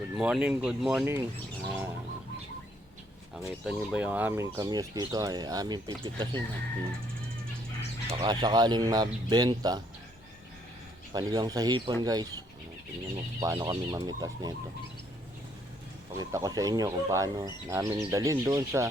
good morning. Ah, nakita niyo ba yung aming kamyos dito ay aming pipitasin. Baka sakaling mabenta. Panigang sa hipon guys. Tingnan mo paano kami mamitas nito. Pakita ko sa inyo kung paano namin dalhin doon sa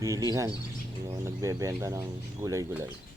bilihan. Yung nagbebenta ng gulay-gulay.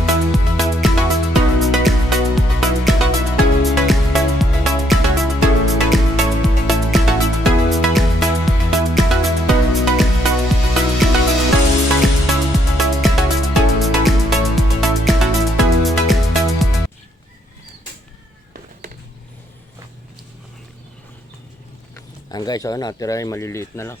Ang guys, oh, natira yung maliliit na lang.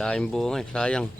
Dahil bunga eh, sayang.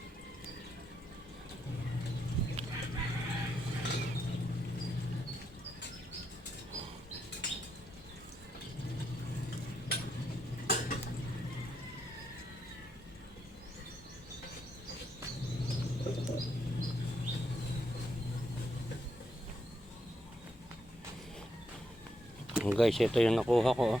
Guys, ito yung nakuha ko. oh.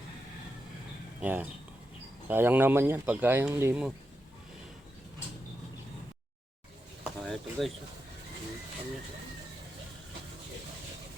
Yan. Sayang naman yan pagka yung limo. Ah, ito guys. oh. Yan?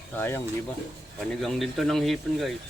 Sayang, di ba? Panigang din to ng hipon guys.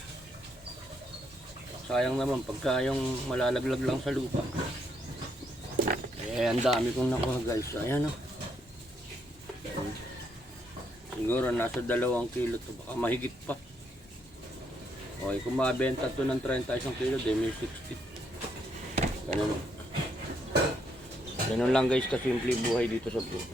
Sayang naman pagka yung malalaglag lang sa lupa. Eh, ang dami kong nakuha guys. Ayan o. Siguro nasa dalawang kilo to. Baka mahigit pa. Okay, kung mabenta to ng 30 isang kilo, di may 60. Ganun. Ganun lang guys, kasimple buhay dito sa buhay.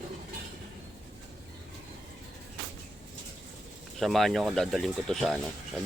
Samahan nyo ako, dadaling ko to sa ano, sa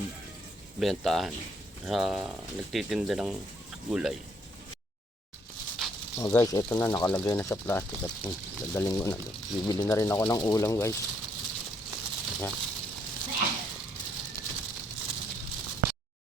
bentahan. Sa nagtitinda ng gulay. Oh guys, ito na nakalagay na sa plastic at hmm, dadaling ko na. Bibili na rin ako ng ulam guys. Ayan.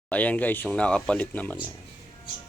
Ayan guys, yung nakapalit naman. eh.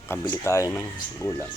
Kabili tayo ng ulam.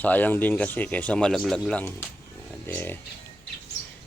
Sayang din kasi kaysa malaglag lang. Ade,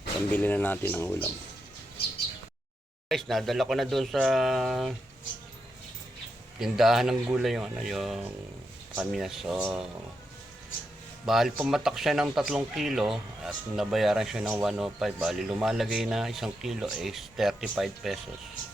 pambili na natin ng ulam. Guys, nadala ko na doon sa tindahan ng gulay yung ano yung kamias. So, Bali pumatak siya ng 3 kilo at nabayaran siya ng 105. Bali lumalagay na isang kilo is 35 pesos.